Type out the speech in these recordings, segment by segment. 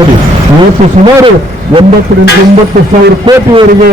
ಇವತ್ತು ಸುಮಾರು ಒಂಬತ್ತರಿಂದ ಒಂಬತ್ತು ಸಾವಿರ ಕೋಟಿವರೆಗೆ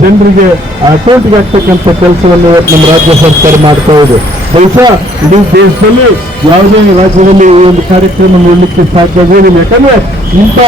ಜನರಿಗೆ ಅಕೌಂಟ್ಗೆ ಆಗ್ತಕ್ಕಂಥ ಕೆಲಸವನ್ನು ಇವತ್ತು ನಮ್ಮ ರಾಜ್ಯ ಸರ್ಕಾರ ಮಾಡ್ತಾ ಇದೆ. ಬಹುಶಃ ಇಡೀ ದೇಶದಲ್ಲಿ ಯಾವುದೇ ರಾಜ್ಯದಲ್ಲಿ ಈ ಒಂದು ಕಾರ್ಯಕ್ರಮ ನೋಡಲಿಕ್ಕೆ ಸಾಧ್ಯ ಆಗೋದಿಲ್ಲ ಯಾಕಂದ್ರೆ ಇಂಥ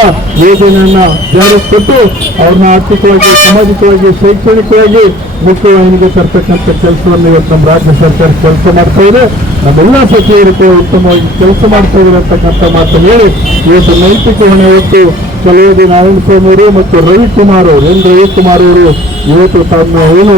ಯೋಜನೆಯನ್ನ ಜಾರಿಗೆ ಕೊಟ್ಟು ಅವ್ರನ್ನ ಆರ್ಥಿಕವಾಗಿ, ಸಾಮಾಜಿಕವಾಗಿ, ಶೈಕ್ಷಣಿಕವಾಗಿ ಮುಖ್ಯವಾಹಿನಿಗೆ ತರ್ತಕ್ಕಂಥ ಕೆಲಸವನ್ನು ಇವತ್ತು ನಮ್ಮ ರಾಜ್ಯ ಸರ್ಕಾರ ಕೆಲಸ ಮಾಡ್ತಾ ಇದೆ. ನಮ್ಮೆಲ್ಲ ಸಚಿವರು ಉತ್ತಮವಾಗಿ ಕೆಲಸ ಮಾಡ್ತಾ ಇದ್ದಾರೆ ಅಂತಕ್ಕಂಥ ಮಾತನ್ನು ಹೇಳಿ, ಇವತ್ತು ನೈತಿಕ ಹೊಣೆ ಹೊತ್ತು ಕಳೆಯ ದಿನ ಅರುಣ್ ಮತ್ತು ಮತ್ತು ರವಿಕುಮಾರ್ ಅವರು ಎನ್ ರವಿಕುಮಾರ್ ಅವರು ಇವತ್ತು ತಮ್ಮ ಏನು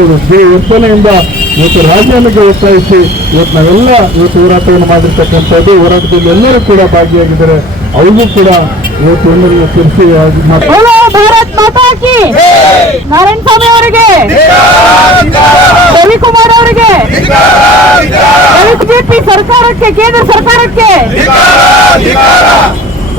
ವರ್ತನೆಯಿಂದ ಇವತ್ತು ರಾಜ್ಯಾಲಯಕ್ಕೆ ಒತ್ತಾಯಿಸಿ ಇವತ್ತು ನಾವೆಲ್ಲ ಇವತ್ತು ಹೋರಾಟವನ್ನು ಮಾಡಿರ್ತಕ್ಕಂಥದ್ದು ಹೋರಾಟದಲ್ಲಿ ಎಲ್ಲರೂ ಕೂಡ ಭಾಗಿಯಾಗಿದ್ದಾರೆ. ಅವರಿಗೂ ಕೂಡ ಇವತ್ತು ಎಲ್ಲರಿಗೂ ತಿಳಿಸಿ ನಾರಾಯಣ ಸ್ವಾಮಿ ಅವರಿಗೆ. ರವಿಕುಮಾರ್ ಅವರಿಗೆ. ಬಿಜೆಪಿ ಸರ್ಕಾರಕ್ಕೆ ಕೇಂದ್ರ ಸರ್ಕಾರಕ್ಕೆ.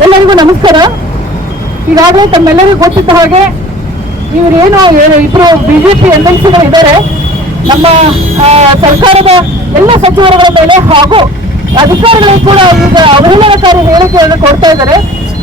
ಎಲ್ಲರಿಗೂ ನಮಸ್ಕಾರ. ಈಗಾಗಲೇ ತಮ್ಮೆಲ್ಲರಿಗೂ ಗೊತ್ತಿದ್ದ ಹಾಗೆ ಇವರೇನು ಇಬ್ರು ಬಿಜೆಪಿ ಎಂ ಎಲ್ ಸಿಗಳು ಇದ್ದಾರೆ. ನಮ್ಮ ಸರ್ಕಾರದ ಎಲ್ಲ ಸಚಿವರುಗಳ ಮೇಲೆ ಹಾಗೂ ಅಧಿಕಾರಿಗಳು ಕೂಡ ಈಗ ಅವಹೇಳನಕಾರಿ ಹೇಳಿಕೆಯನ್ನು ಕೊಡ್ತಾ ಇದ್ದಾರೆ.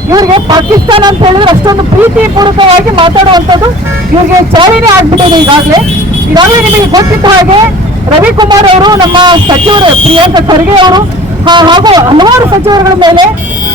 ಇವರಿಗೆ ಪಾಕಿಸ್ತಾನ ಅಂತ ಹೇಳಿದ್ರೆ ಅಷ್ಟೊಂದು ಪ್ರೀತಿ ಪೂರ್ವಕವಾಗಿ ಮಾತಾಡುವಂಥದ್ದು ಇವರಿಗೆ ಚಾಲನೆ ಆಗ್ಬಿಟ್ಟಿದೆ ಈಗಾಗಲೇ. ಈಗಾಗಲೇ ನಿಮಗೆ ಗೊತ್ತಿದ್ದ ಹಾಗೆ ರವಿಕುಮಾರ್ ಅವರು ನಮ್ಮ ಸಚಿವರು, ಪ್ರಿಯಾಂಕ ಖರ್ಗೆ ಅವರು ಹಾಗೂ ಹಲವಾರು ಸಚಿವರುಗಳ ಮೇಲೆ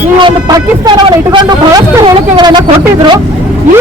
ಈ ಒಂದು ಪಾಕಿಸ್ತಾನವನ್ನು ಇಟ್ಕೊಂಡು ಬಹಳಷ್ಟು ಹೇಳಿಕೆಗಳನ್ನ ಕೊಟ್ಟಿದ್ರು.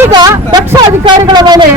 ಈಗ ದಕ್ಷ ಅಧಿಕಾರಿಗಳ ಮೇಲೆ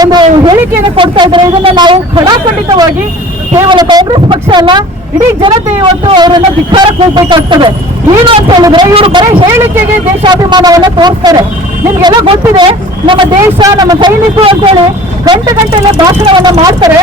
ಒಂದು ಹೇಳಿಕೆಯನ್ನು ಕೊಡ್ತಾ ಇದ್ದಾರೆ. ಇದನ್ನ ನಾವು ಖಡಾಖಂಡಿತವಾಗಿ ಕೇವಲ ಕಾಂಗ್ರೆಸ್ ಪಕ್ಷ ಅಲ್ಲ, ಇಡೀ ಜನತೆ ಇವತ್ತು ಅವರನ್ನ ಧಿಕ್ಕಾರ ಹೋಗ್ಬೇಕಾಗ್ತದೆ. ಏನು ಅಂತ ಹೇಳಿದ್ರೆ ಇವರು ಬರೀ ಹೇಳಿಕೆಗೆ ದೇಶಾಭಿಮಾನವನ್ನ ತೋರಿಸ್ತಾರೆ. ನಿಮ್ಗೆಲ್ಲ ಗೊತ್ತಿದೆ, ನಮ್ಮ ದೇಶ, ನಮ್ಮ ಸೈನಿಕರು ಅಂತ ಹೇಳಿ ಗಂಟೆ ಗಂಟೆಲ್ಲ ಭಾಷಣವನ್ನ ಮಾಡ್ತಾರೆ.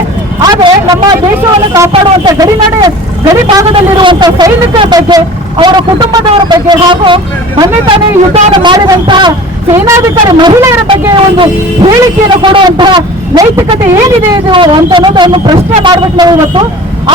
ಆದ್ರೆ ನಮ್ಮ ದೇಶವನ್ನು ಕಾಪಾಡುವಂತ ಗಡಿನಾಡೆ ಗಡಿ ಭಾಗದಲ್ಲಿರುವಂತಹ ಸೈನಿಕರ ಬಗ್ಗೆ, ಅವರ ಕುಟುಂಬದವರ ಬಗ್ಗೆ ಹಾಗೂ ಮೊನ್ನೆ ತಾನೇ ಯುದ್ಧವನ್ನು ಮಾಡಿದಂತಹ ಸೇನಾಧಿಕಾರಿ ಮಹಿಳೆಯರ ಬಗ್ಗೆ ಒಂದು ಹೇಳಿಕೆಯನ್ನು ಕೊಡುವಂತಹ ನೈತಿಕತೆ ಏನಿದೆ ಇದು ಅಂತ ಅನ್ನೋದನ್ನು ಪ್ರಶ್ನೆ ಮಾಡ್ಬೇಕು ನಾವು ಇವತ್ತು.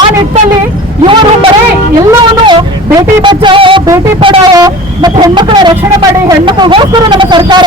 ಆ ನಿಟ್ಟಿನಲ್ಲಿ ಇವರು ಬರೀ ಎಲ್ಲವನ್ನು ಭೇಟಿ ಬಚಾವೋ ಭೇಟಿ ಪಡಾವೋ, ಮತ್ತೆ ಹೆಣ್ಮಕ್ಳ ರಕ್ಷಣೆ ಮಾಡಿ ಹೆಣ್ಮಕ್ಳಿಗೋಸ್ಕರ ನಮ್ಮ ಸರ್ಕಾರ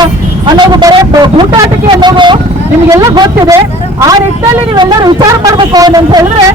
ಅನ್ನೋದು ಬರೀ ಬೂಟಾಟಿಕೆ ಅನ್ನೋದು ನಿಮಗೆಲ್ಲ ಗೊತ್ತಿದೆ. ಆ ನಿಟ್ಟಿನಲ್ಲಿ ನೀವೆಲ್ಲರೂ ವಿಚಾರ ಮಾಡ್ಬೇಕು ಅಂತ ಹೇಳಿದ್ರೆ,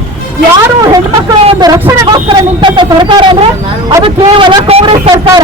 ಯಾರು ಹೆಣ್ಮಕ್ಳ ಒಂದು ರಕ್ಷಣೆಗೋಸ್ಕರ ನಿಂತಂತ ಸರ್ಕಾರ ಅಂದ್ರೆ ಅದು ಕೇವಲ ಕಾಂಗ್ರೆಸ್ ಸರ್ಕಾರ.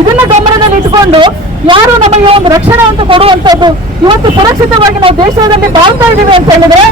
ಇದನ್ನ ಗಮನದಲ್ಲಿ ಇಟ್ಕೊಂಡು ಯಾರು ನಮಗೆ ಒಂದು ರಕ್ಷಣೆ ಅಂತ ಕೊಡುವಂತದ್ದು ಇವತ್ತು ಸುರಕ್ಷಿತವಾಗಿ ನಾವು ದೇಶದಲ್ಲಿ ಬಾಳ್ತಾ ಇದ್ದೀವಿ ಅಂತ ಹೇಳಿದ್ರೆ,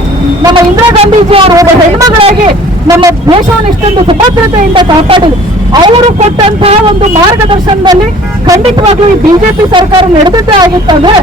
ನಮ್ಮ ಇಂದಿರಾ ಗಾಂಧೀಜಿ ಅವರು ಒಬ್ಬ ಹೆಣ್ಮಗಳಾಗಿ ನಮ್ಮ ದೇಶವನ್ನು ಇಷ್ಟೊಂದು ಸುಭದ್ರತೆಯಿಂದ ಕಾಪಾಡಿದ್ರು. ಅವರು ಕೊಟ್ಟಂತಹ ಒಂದು ಮಾರ್ಗದರ್ಶನದಲ್ಲಿ ಖಂಡಿತವಾಗ್ಲೂ ಈ ಬಿಜೆಪಿ ಸರ್ಕಾರ ನಡೆದಿದ್ದೇ ಆಗಿತ್ತಂದ್ರೆ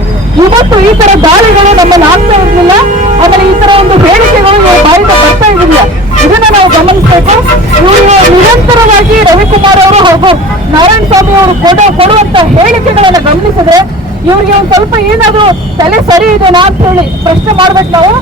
ಇವತ್ತು ಈ ತರ ದಾಳಿಗಳು ನಮ್ಮಲ್ಲಿ ಆಗ್ತಾ ಇರಲಿಲ್ಲ ಆಮೇಲೆ ಈ ತರ ಒಂದು ಹೇಳಿಕೆಗಳು ಬಾಯಿಂದ ಬರ್ತಾ ಇರಲಿಲ್ಲ ಇದನ್ನ ನಾವು ಗಮನಿಸಬೇಕು. ಇವರು ನಿರಂತರವಾಗಿ ರವಿಕುಮಾರ್ ಅವರು ಹಾಗೂ ನಾರಾಯಣ ಸ್ವಾಮಿ ಅವರು ಕೊಡ ಕೊಡುವಂತ ಹೇಳಿಕೆಗಳನ್ನ ಗಮನಿಸಿದ್ರೆ ಇವ್ರಿಗೆ ಒಂದ್ ಸ್ವಲ್ಪ ಏನಾದ್ರು ತಲೆ ಸರಿ ಇದೆನಾ ಅಂತ ಹೇಳಿ ಪ್ರಶ್ನೆ ಮಾಡ್ಬೇಕು ನಾವು.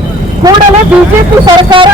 ಕೂಡಲೇ ಬಿಜೆಪಿ ಸರ್ಕಾರ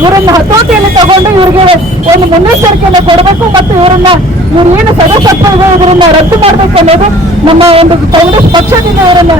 ಇವರನ್ನ ಹತೋಟಿಯಲ್ಲಿ ತಗೊಂಡು ಇವರಿಗೆ ಒಂದು ಮುನ್ನೆಚ್ಚರಿಕೆಯನ್ನು ಕೊಡಬೇಕು ಮತ್ತು ಇವರನ್ನ ಇವ್ರು ಏನು ಸದಸ್ಯತ್ವ ಇದೆ ಇದರನ್ನ ರದ್ದು ಮಾಡಬೇಕು ಅನ್ನೋದು ನಮ್ಮ ಒಂದು ಕಾಂಗ್ರೆಸ್ ಪಕ್ಷದಿಂದ ಇವರನ್ನ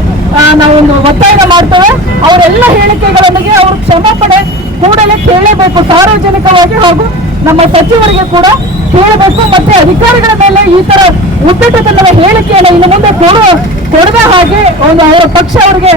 ನಾವೊಂದು ಒತ್ತಾಯ ಮಾಡ್ತೇವೆ. ಅವರೆಲ್ಲ ಹೇಳಿಕೆಗಳೊಂದಿಗೆ ಅವರು ಕ್ಷಮಾಪಣೆ ಕೂಡಲೇ ಕೇಳಲೇಬೇಕು ಸಾರ್ವಜನಿಕವಾಗಿ ಹಾಗೂ ನಮ್ಮ ಸಚಿವರಿಗೆ ಕೂಡ ಕೇಳಬೇಕು ಮತ್ತೆ ಅಧಿಕಾರಿಗಳ ಮೇಲೆ ಈ ತರ ಉದ್ದಟತನದ ಹೇಳಿಕೆಯನ್ನು ಇನ್ನು ಮುಂದೆ ಕೊಡುವ, ಕೊಡದ ಹಾಗೆ ಒಂದು ಅವರ ಪಕ್ಷ ಅವರಿಗೆ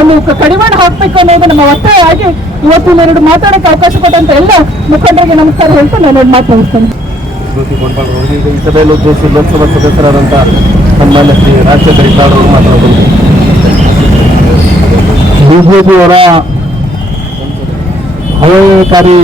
ಒಂದು ಕಡಿಮೆ ಕಡಿವಾಣ ಹಾಕಬೇಕು ಅನ್ನೋದು ನಮ್ಮ ಒತ್ತಾಯ ಆಗಿ ಇವತ್ತು ಎರಡು ಮಾತಾಡಕ್ಕೆ ಅವಕಾಶ ಕೊಟ್ಟಂತ ಎಲ್ಲ ಮುಖಂಡರಿಗೆ ನಮಸ್ಕಾರ ಹೇಳ್ತಾ ನಾನು ಎರಡು ಈ ಸಭೆಯಲ್ಲಿ ಉದ್ದೇಶಿಸಿ ಲೋಕಸಭಾ ಸದಸ್ಯರಾದಂಥ ಸನ್ಮಾನ್ಯ ಶ್ರೀ ರಾಜಶೇಖರ್ ಅವರು ಮಾತನಾಡಬಹುದು ಬಿಜೆಪಿಯವರ ಅವಹೇಳನಕಾರಿ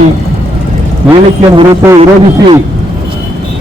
ಹೇಳಿಕೆಯ ವಿರುದ್ಧ ವಿರೋಧಿಸಿ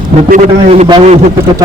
ಪ್ರತಿಭಟನೆಯಲ್ಲಿ ಭಾಗವಹಿಸಿರ್ತಕ್ಕಂಥ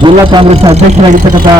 ಜಿಲ್ಲಾ ಕಾಂಗ್ರೆಸ್ ಅಧ್ಯಕ್ಷರಾಗಿರ್ತಕ್ಕಂಥ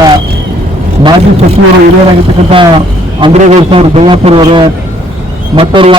ಮಾಜಿ ಸಚಿವರು ಹಿರಿಯರಾಗಿರ್ತಕ್ಕಂಥ ಸರ್ ಬೆಂಗಾಪುರ ಅವರೇ, ಮತ್ತೋರ್ವ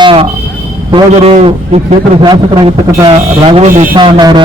ಸೋದರು ಈ ಕ್ಷೇತ್ರ ಶಾಸಕರಾಗಿರ್ತಕ್ಕಂಥ ರಾಘವೇಂದ್ರ ದೇಶಪಾಂಡೆ ಅವರ,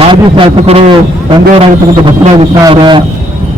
ಮಾಜಿ ಶಾಸಕರು ತಂದೆಯವರಾಗಿರ್ತಕ್ಕಂಥ ಬಸವರಾಜ ಕೃಷ್ಣ ಅವರೇ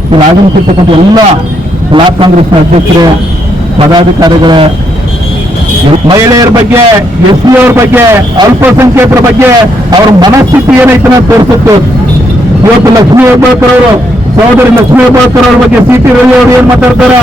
ಇಲ್ಲಿ ಆಗಮಿಸಿರ್ತಕ್ಕಂಥ ಎಲ್ಲ ಬ್ಲಾಕ್ ಕಾಂಗ್ರೆಸ್ನ ಅಧ್ಯಕ್ಷರು, ಪದಾಧಿಕಾರಿಗಳೇ, ಮಹಿಳೆಯರ ಬಗ್ಗೆ ಎಸ್ ಸಿ ಅವ್ರ ಬಗ್ಗೆ, ಅಲ್ಪಸಂಖ್ಯಾತರ ಬಗ್ಗೆ ಅವ್ರ ಮನಸ್ಥಿತಿ ಏನೈತೆ ತೋರಿಸುತ್ತೆ. ಇವತ್ತು ಲಕ್ಷ್ಮೀ ಹೆಬ್ಬಾಳ್ಕರ್ ಅವರು ಸಹೋದರಿ ಲಕ್ಷ್ಮೀ ಹೆಬ್ಬಾಳ್ಕರ್ ಅವ್ರ ಬಗ್ಗೆ ಸಿ ಪಿ ರವಿ ಅವರು ಏನ್ ಮಾತಾಡ್ತಾರ?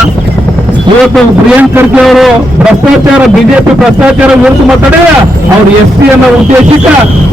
ಇವತ್ತು ಪ್ರಿಯಾಂಕ್ ಖರ್ಗೆ ಅವರು ಭ್ರಷ್ಟಾಚಾರ ಬಿಜೆಪಿ ಭ್ರಷ್ಟಾಚಾರ ವಿರುದ್ಧ ಮಾತಾಡಿಲ್ಲ ಅವ್ರು ಎಸ್ ಸಿ ಅನ್ನೋ ಉದ್ದೇಶಕ್ಕ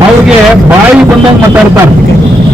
ಅವ್ರಿಗೆ ಬಾಯಿ ಬಂದಂಗೆ ಮಾತಾಡ್ತಾರೆ.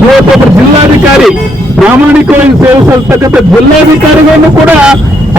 ಇವತ್ತೊಬ್ಬರು ಜಿಲ್ಲಾಧಿಕಾರಿ, ಪ್ರಾಮಾಣಿಕವಾಗಿ ಸೇವಿಸಲ್ತಕ್ಕಂಥ ಜಿಲ್ಲಾಧಿಕಾರಿಗಳನ್ನು ಕೂಡ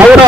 ಅವರ,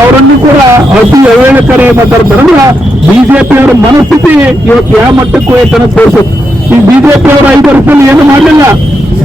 ಅವರನ್ನು ಕೂಡ ಅತಿ ಅವಹೇಳಕರ ಮಾತಾಡ್ತಾರೆ. ಅಂದ್ರೆ ಬಿಜೆಪಿ ಅವರ ಮನಸ್ಥಿತಿ ಇವತ್ತು ಯಾವ ಮಟ್ಟಕ್ಕೂ ಅನ್ನೋದು ತೋರಿಸುತ್ತೆ ಈ ಬಿಜೆಪಿ ಅವರ ಐದು ವರ್ಷದಲ್ಲಿ ಏನು ಮಾಡಲಿಲ್ಲ?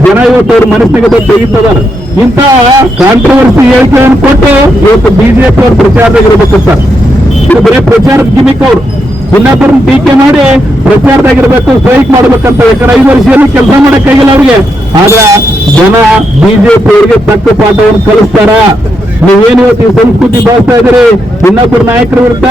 ಜನ ಇವತ್ತು ಅವ್ರ ಮನಸ್ಸಿನಾಗ ತೆಗಿತದಾರ ಇಂತಹ ಕಾಂಟ್ರವರ್ಸಿ ಹೇಳಿಕೆಯನ್ನು ಕೊಟ್ಟು ಇವತ್ತು ಬಿಜೆಪಿ ಅವ್ರ ಪ್ರಚಾರದಾಗ ಇರ್ಬೇಕು ಸರ್. ಇದು ಬರೀ ಪ್ರಚಾರದ ಗಿಮಿಕ್ ಅವ್ರು. ಇನ್ನೊಬ್ಬರನ್ನ ಟೀಕೆ ಮಾಡಿ ಪ್ರಚಾರದಾಗಿರ್ಬೇಕು ಸ್ಟ್ರೈಕ್ ಮಾಡ್ಬೇಕಂತ ಯಾಕಂದ್ರೆ ಐದು ವರ್ಷದಲ್ಲಿ ಕೆಲಸ ಮಾಡಕ್ಕಾಗಿಲ್ಲ ಅವ್ರಿಗೆ. ಆದ್ರ ಜನ ಬಿಜೆಪಿ ಅವರಿಗೆ ತಕ್ಕ ಪಾಠವನ್ನು ಕಲಿಸ್ತಾರ? ನೀವೇನು ಇವತ್ತು ಈ ಸಂಸ್ಕೃತಿ ಬಳಸ್ತಾ ಇದ್ರಿ ಇನ್ನೊಬ್ಬರ ನಾಯಕರ ವಿರುದ್ಧ,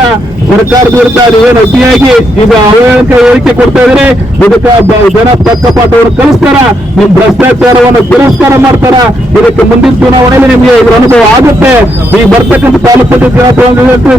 ಸರ್ಕಾರದ ವಿರುದ್ಧ ನೀವೇನು ಅತಿಯಾಗಿ ಈಗ ಅವಹೇಳಕ ಹೇಳಿಕೆ ಕೊಡ್ತಾ ಇದ್ರಿ ಇದಕ್ಕೆ ಜನ ತಕ್ಕ ಪಾಠವನ್ನು ಕಲಿಸ್ತಾರ? ನಿಮ್ ಭ್ರಷ್ಟಾಚಾರವನ್ನು ತಿರಸ್ಕಾರ ಮಾಡ್ತಾರ? ಇದಕ್ಕೆ ಮುಂದಿನ ಚುನಾವಣೆಯಲ್ಲಿ ನಿಮಗೆ ಇದ್ರ ಅನುಭವ ಆಗುತ್ತೆ. ಈ ಬರ್ತಕ್ಕಂಥ ತಾಲೂಕು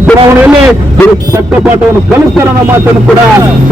ಚುನಾವಣೆಯಲ್ಲಿ ಇದಕ್ಕೆ ತಕ್ಕ ಪಾಠವನ್ನು ಕಲಿಸ್ತಾರ ಅನ್ನೋ ಮಾತನ್ನು ಕೂಡ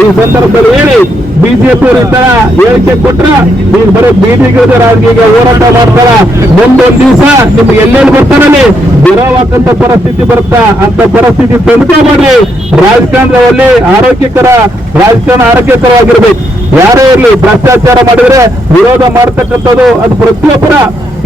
ಈ ಸಂದರ್ಭದಲ್ಲಿ ಹೇಳಿ. ಬಿಜೆಪಿ ಅವರು ತರ ಹೇಳಿಕೆ ಕೊಟ್ರ, ನೀನ್ ಬರೀ ಬೀದಿಗಿಳಿದ ರಾಜಕೀಯ ಹೋರಾಟ ಮಾಡ್ತಾರ. ಮುಂದೊಂದ್ ದಿವಸ ನಿಮ್ಗೆ ಎಲ್ಲೆಲ್ಲಿ ಬರ್ತಾರಲ್ಲಿ? ವಿರವಾಕಂತ ಪರಿಸ್ಥಿತಿ ಬರುತ್ತಾ? ಅಂತ ಪರಿಸ್ಥಿತಿ ತಂದ್ಕೊಬೇಡ್ರಿ ರಾಜಕಾರಣದಲ್ಲಿ ಆರೋಗ್ಯಕರ, ರಾಜಕಾರಣ ಆರೋಗ್ಯಕರವಾಗಿರ್ಬೇಕು. ಯಾರೇ ಇರಲಿ, ಭ್ರಷ್ಟಾಚಾರ ಮಾಡಿದ್ರೆ ವಿರೋಧ ಮಾಡ್ತಕ್ಕಂಥದ್ದು ಅದು ಪ್ರತಿಯೊಬ್ಬರ,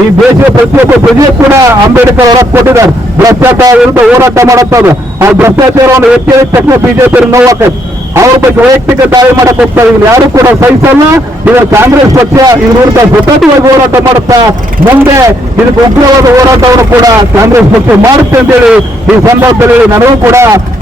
ಈ ದೇಶದ ಪ್ರತಿಯೊಬ್ಬ ಪ್ರಜೆ ಕೂಡ ಅಂಬೇಡ್ಕರ್ ಹೊರಗೆ ಕೊಟ್ಟಿದ್ದಾರೆ. ಭ್ರಷ್ಟಾಚಾರ ವಿರುದ್ಧ ಹೋರಾಟ ಮಾಡುತ್ತದೆ ಆ ಭ್ರಷ್ಟಾಚಾರವನ್ನು ಎತ್ತಿ ತಕ್ಷಣ ಬಿಜೆಪಿ ನೋವಾಕೈತಿ ಅವ್ರ ಬಗ್ಗೆ ವೈಯಕ್ತಿಕ ದಾಳಿ ಮಾಡಕ್ ಹೋಗ್ತಾ ಇದ್ರು ಯಾರು ಕೂಡ ಸಹಿಸಲ್ಲ. ಈಗ ಕಾಂಗ್ರೆಸ್ ಪಕ್ಷ ಇವ್ರ ವಿರುದ್ಧ ಸತತವಾಗಿ ಹೋರಾಟ ಮಾಡುತ್ತಾ ಮುಂದೆ ಇದಕ್ಕೆ ಉಗ್ರವಾದ ಹೋರಾಟವನ್ನು ಕೂಡ ಕಾಂಗ್ರೆಸ್ ಪಕ್ಷ ಮಾಡುತ್ತೆ ಅಂತೇಳಿ ಈ ಸಂದರ್ಭದಲ್ಲಿ ನನಗೂ ಕೂಡ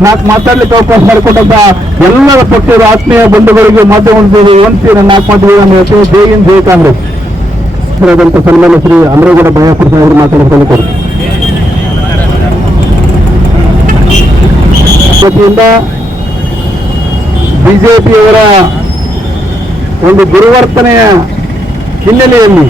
ನಾಲ್ಕು ಮಾತಾಡ್ಲಿಕ್ಕೆ ಅವಕಾಶ ಮಾಡಿಕೊಟ್ಟಂತ ಎಲ್ಲರ ಪಕ್ಷದ ಆತ್ಮೀಯ ಬಂಧುಗಳಿಗೆ ಮಾಧ್ಯಮದಲ್ಲಿ ವಂಚಿ ನನ್ನ ನಾಲ್ಕು ಮಾತು ಜೈ ಇನ್ ಜೈ ಕಾಂಗ್ರೆಸ್. ಸನ್ಮಾನ ಶ್ರೀ ಅಮರೇಗೌಡ ಭಯಾಪುರ ಸಾಹೇಬರು ಮಾತಾಡಿಕೊಳ್ಳುತ್ತಾರೆ ವತಿಯಿಂದ ಬಿಜೆಪಿಯವರ ಒಂದು ದುರ್ವರ್ತನೆಯ ಹಿನ್ನೆಲೆಯಲ್ಲಿ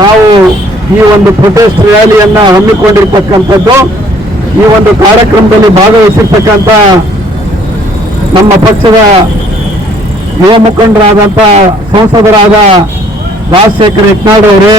ನಾವು ಈ ಒಂದು ಪ್ರೊಟೆಸ್ಟ್ ರ್ಯಾಲಿಯನ್ನು ಹಮ್ಮಿಕೊಂಡಿರ್ತಕ್ಕಂಥದ್ದು, ಈ ಒಂದು ಕಾರ್ಯಕ್ರಮದಲ್ಲಿ ಭಾಗವಹಿಸಿರ್ತಕ್ಕಂಥ ನಮ್ಮ ಪಕ್ಷದ ಯುವ ಮುಖಂಡರಾದಂಥ ಸಂಸದರಾದ ರಾಜಶೇಖರ್ ಯತ್ನಾಳ್ ಅವರೇ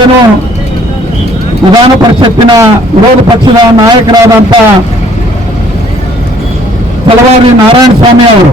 ಏನು ವಿಧಾನ ಪರಿಷತ್ತಿನ ವಿರೋಧ ಪಕ್ಷದ ನಾಯಕರಾದಂಥ ಸಲವಾರಿ ನಾರಾಯಣ ಸ್ವಾಮಿ ಅವರು.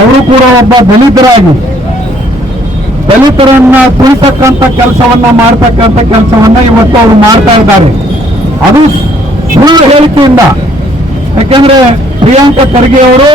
ಅವರು ಕೂಡ ಒಬ್ಬ ದಲಿತರಾಗಿ. ದಲಿತರನ್ನ ತುಳಿತಕ್ಕಂಥ ಕೆಲಸವನ್ನ ಮಾಡ್ತಕ್ಕಂಥ ಕೆಲಸವನ್ನ ಇವತ್ತು ಅವರು ಮಾಡ್ತಾ ಇದ್ದಾರೆ. ಅದು ಸುಳ್ಳು ಹೇಳಿಕೆಯಿಂದ. ಯಾಕೆಂದ್ರೆ ಪ್ರಿಯಾಂಕ ಖರ್ಗೆ ಅವರು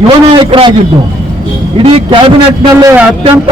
ಯುವ ನಾಯಕರಾಗಿದ್ದು ಇಡೀ ಕ್ಯಾಬಿನೆಟ್ನಲ್ಲಿ ಅತ್ಯಂತ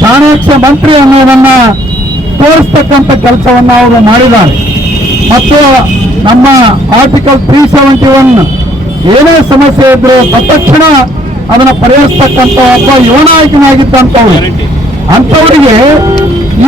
ಚಾಣಾಕ್ಷ ಮಂತ್ರಿ ಅನ್ನೋದನ್ನ ತೋರಿಸ್ತಕ್ಕಂಥ ಕೆಲಸವನ್ನ ಅವರು ಮಾಡಿದ್ದಾರೆ. ಮತ್ತು ನಮ್ಮ ಆರ್ಟಿಕಲ್ ತ್ರೀ ಸೆವೆಂಟಿ ಒನ್ ಏನೇ ಸಮಸ್ಯೆ ಇದ್ರು ತತ್ಕ್ಷಣ ಅದನ್ನು ಪರಿಹರಿಸ್ತಕ್ಕಂಥ ಒಬ್ಬ ಯುವ ನಾಯಕನಾಗಿದ್ದಂಥವ್ರು. ಅಂಥವರಿಗೆ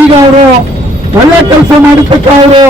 ಈಗ ಅವರು ಒಳ್ಳೆ ಕೆಲಸ ಮಾಡಿದ್ದಕ್ಕೆ ಅವರು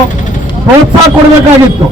ಪ್ರೋತ್ಸಾಹ ಕೊಡಬೇಕಾಗಿತ್ತು.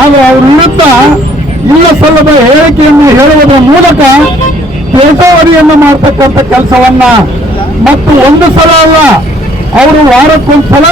ಆದರೆ ಅವ್ರ ವಿರುದ್ಧ ಇಲ್ಲ ಸಲ್ಲದ ಹೇಳಿಕೆಯನ್ನು ಹೇಳುವುದರ ಮೂಲಕ ತೇಜಾವರಿಯನ್ನು ಮಾಡ್ತಕ್ಕಂಥ ಕೆಲಸವನ್ನ ಮತ್ತು ಒಂದು ಸಲ ಅಲ್ಲ, ಅವರು ವಾರಕ್ಕೊಂದ್ಸಲ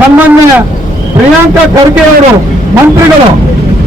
ಸಾಮಾನ್ಯ ಪ್ರಿಯಾಂಕಾ ಖರ್ಗೆ ಅವರು ಮಂತ್ರಿಗಳು,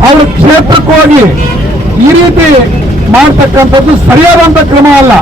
ಅವರು ಕ್ಷೇತ್ರಕ್ಕೆ ಹೋಗಿ ಈ ರೀತಿ ಮಾಡ್ತಕ್ಕಂಥದ್ದು ಸರಿಯಾದಂತ ಕ್ರಮ ಅಲ್ಲ.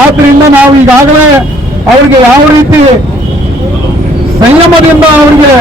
ಆದ್ರಿಂದ ನಾವು ಈಗಾಗಲೇ ಅವರಿಗೆ ಯಾವ ರೀತಿ ಸಂಯಮದಿಂದ ಅವರಿಗೆ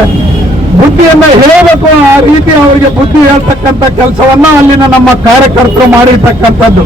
ಬುದ್ಧಿಯನ್ನ ಹೇಳಬೇಕು, ಆ ರೀತಿ ಅವರಿಗೆ ಬುದ್ಧಿ ಹೇಳ್ತಕ್ಕಂಥ ಕೆಲಸವನ್ನ ಅಲ್ಲಿನ ನಮ್ಮ ಕಾರ್ಯಕರ್ತರು ಮಾಡಿರ್ತಕ್ಕಂಥದ್ದು.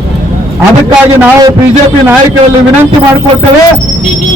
ಅದಕ್ಕಾಗಿ ನಾವು ಬಿಜೆಪಿ ನಾಯಕರಲ್ಲಿ ವಿನಂತಿ ಮಾಡಿಕೊಳ್ತೇವೆ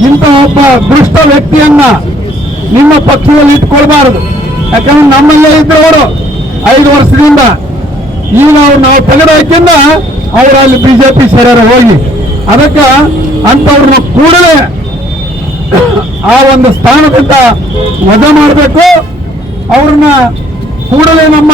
ಇಂತಹ ಒಬ್ಬ ದುಷ್ಟ ವ್ಯಕ್ತಿಯನ್ನ ನಿಮ್ಮ ಪಕ್ಷದಲ್ಲಿ ಇಟ್ಕೊಳ್ಬಾರದು. ಯಾಕಂದ್ರೆ ನಮ್ಮಲ್ಲೇ ಅವರು ಐದು ವರ್ಷದಿಂದ. ಈಗ ನಾವು ನಾವು ತೆಗೆದಾಕಿಂದ ಅವರು ಅಲ್ಲಿ ಬಿಜೆಪಿ ಸೇರ್ಯಾರ ಹೋಗಿ. ಅದಕ್ಕೆ ಅಂಥವ್ರನ್ನ ಕೂಡಲೇ ಆ ಒಂದು ಸ್ಥಾನದಿಂದ ವಜಾ ಮಾಡಬೇಕು. ಅವ್ರನ್ನ ಕೂಡಲೇ ನಮ್ಮ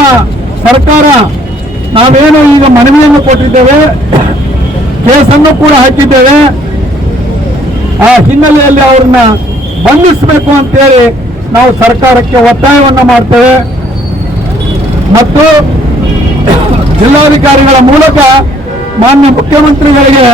ಸರ್ಕಾರ, ನಾವೇನು ಈಗ ಮನವಿಯನ್ನು ಕೊಟ್ಟಿದ್ದೇವೆ, ಕೇಸನ್ನು ಕೂಡ ಹಾಕಿದ್ದೇವೆ. ಆ ಹಿನ್ನೆಲೆಯಲ್ಲಿ ಅವ್ರನ್ನ ಬಂಧಿಸಬೇಕು ಅಂತೇಳಿ ನಾವು ಸರ್ಕಾರಕ್ಕೆ ಒತ್ತಾಯವನ್ನು ಮಾಡ್ತೇವೆ. ಮತ್ತು ಜಿಲ್ಲಾಧಿಕಾರಿಗಳ ಮೂಲಕ ಮಾನ್ಯ ಮುಖ್ಯಮಂತ್ರಿಗಳಿಗೆ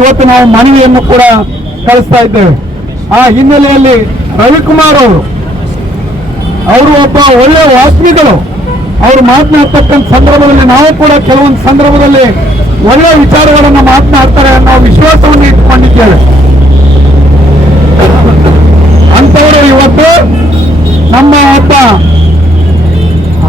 ಇವತ್ತು ನಾವು ಮನವಿಯನ್ನು ಕೂಡ ಕಳಿಸ್ತಾ ಇದ್ದೇವೆ. ಆ ಹಿನ್ನೆಲೆಯಲ್ಲಿ ರವಿಕುಮಾರ್ ಅವರು ಅವರು ಒಬ್ಬ ಒಳ್ಳೆಯ ವಾಸ್ಮಿಗಳು ಅವರು ಮಾತನಾಡ್ತಕ್ಕಂಥ ಸಂದರ್ಭದಲ್ಲಿ ನಾವು ಕೂಡ ಕೆಲವೊಂದು ಸಂದರ್ಭದಲ್ಲಿ ಒಳ್ಳೆಯ ವಿಚಾರಗಳನ್ನು ಮಾತನಾಡ್ತಾರೆ ಅನ್ನೋ ವಿಶ್ವಾಸವನ್ನು ಇಟ್ಕೊಂಡಿದ್ದೇವೆ ಅಂತವರು ಇವತ್ತು ನಮ್ಮ ಒಬ್ಬ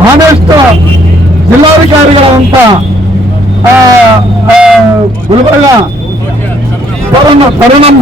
ಆನೆಸ್ಟ್ ಆ, ಗುಲ್ಬರ್ಗ ತರಣ ತರಣಂ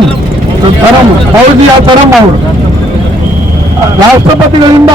ತರಂ ಫೌಜಿಯ ತರಂ ಅವರು. ರಾಷ್ಟ್ರಪತಿಗಳಿಂದ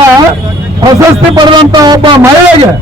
ಪ್ರಶಸ್ತಿ ಪಡೆದಂತ ಒಬ್ಬ ಮಹಿಳೆಗೆ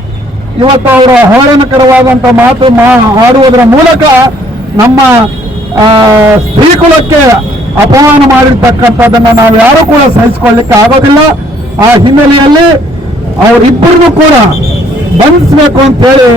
ಇವತ್ತು ಅವರು ಅವಹೇಳನಕರವಾದಂತ ಮಾತು ಆಡುವುದರ ಮೂಲಕ ನಮ್ಮ ಸ್ತ್ರೀ ಕುಲಕ್ಕೆ ಅಪಮಾನ ಮಾಡಿರ್ತಕ್ಕಂಥದ್ದನ್ನ ನಾವು ಯಾರು ಕೂಡ ಸಹಿಸಿಕೊಳ್ಳಿಕ್ಕೆ ಆಗೋದಿಲ್ಲ. ಆ ಹಿನ್ನೆಲೆಯಲ್ಲಿ ಅವರಿಬ್ಬರನ್ನು ಕೂಡ ಬಂಧಿಸಬೇಕು ಅಂತ ಹೇಳಿ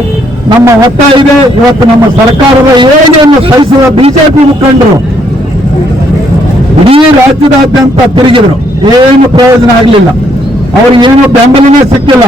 ನಮ್ಮ ಒತ್ತಾಯ ಇದೆ ಇವತ್ತು ನಮ್ಮ ಸರ್ಕಾರದ ಏನೆಯನ್ನು ಸಹಿಸಿದ ಬಿಜೆಪಿ ಮುಖಂಡರು ಇಡೀ ರಾಜ್ಯದಾದ್ಯಂತ ತಿರುಗಿದ್ರು. ಏನು ಪ್ರಯೋಜನ ಆಗಲಿಲ್ಲ. ಅವ್ರಿಗೆ ಏನು ಬೆಂಬಲನೇ ಸಿಕ್ಕಿಲ್ಲ.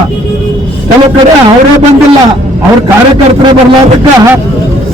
ಕೆಲವು ಕಡೆ ಅವರೇ ಬಂದಿಲ್ಲ. ಅವ್ರ ಕಾರ್ಯಕರ್ತರೇ ಬರಲಾರ್ದಕ್ಕ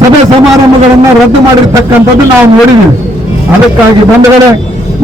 ಸಭೆ ಸಮಾರಂಭಗಳನ್ನ ರದ್ದು ಮಾಡಿರ್ತಕ್ಕಂಥದ್ದು ನಾವು ನೋಡಿದ್ದೀವಿ. ಅದಕ್ಕಾಗಿ ಬಂಧುಗಳೇ,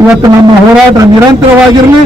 ಇವತ್ತು ನಮ್ಮ ಹೋರಾಟ ನಿರಂತರವಾಗಿರಲಿ.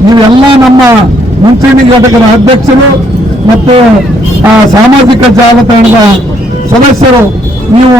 ನೀವೆಲ್ಲ ನಮ್ಮ ಮುಂಚೂಣಿ ಘಟಕದ ಅಧ್ಯಕ್ಷರು ಮತ್ತು ಆ, ಸಾಮಾಜಿಕ ಜಾಲತಾಣದ ಸದಸ್ಯರು ನೀವು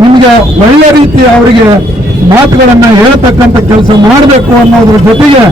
ನಿಮಗೆ ಒಳ್ಳೆ ರೀತಿ ಅವರಿಗೆ ಮಾತುಗಳನ್ನು ಹೇಳ್ತಕ್ಕಂಥ ಕೆಲಸ ಮಾಡಬೇಕು ಅನ್ನೋದ್ರ ಜೊತೆಗೆ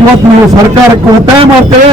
ಇವತ್ತು ನಾವು ಸರ್ಕಾರಕ್ಕೆ ಒತ್ತಾಯ ಮಾಡ್ತೇವೆ.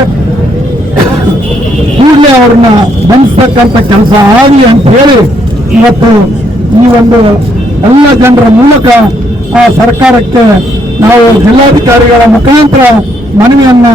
ಕೂಡಲೇ ಅವ್ರನ್ನ ಬಂಧಿಸ್ತಕ್ಕಂಥ ಕೆಲಸ ಆಗಿ ಅಂತ ಹೇಳಿ ಇವತ್ತು ಈ ಒಂದು ಎಲ್ಲ ಜನರ ಮೂಲಕ ಆ ಸರ್ಕಾರಕ್ಕೆ ನಾವು ಜಿಲ್ಲಾಧಿಕಾರಿಗಳ ಮುಖಾಂತರ ಮನವಿಯನ್ನ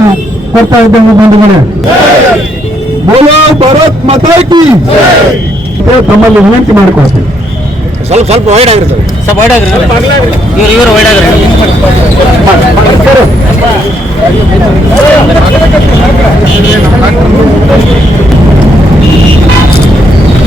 ಕೊಡ್ತಾ ಇದ್ದೇವೆ ಬಂಧುಗಳೇ. ಬೋಲೋ ಭಾರತ್ ಮತಾಕಿ ತಮ್ಮಲ್ಲಿ ವಿನಂತಿ ಮಾಡಿಕೊಳ್ತೀವಿ ಸ್ವಲ್ಪ ಸ್ವಲ್ಪ ವೈಡ್ ಆಗಿರ್ತದೆ. ಸ್ವಲ್ಪ ವೈಡ್ ಆಗಿರ್ತದೆ ಇವ್ರು ಇವರು ವೈಡ್ ಆಗಿರ್ತದೆ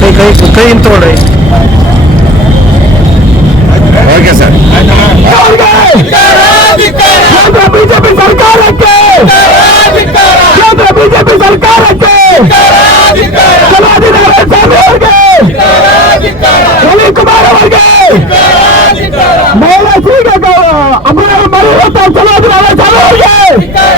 ಕೈ ಕೈ ಕೈ ಇಂತ ನೋಡ್ರಿ ಓಕೆ ಸರ್.